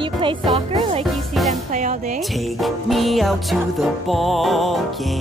Can you play soccer like you see them play all day? Take me out to the ball game.